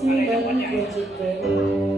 지난 거짓된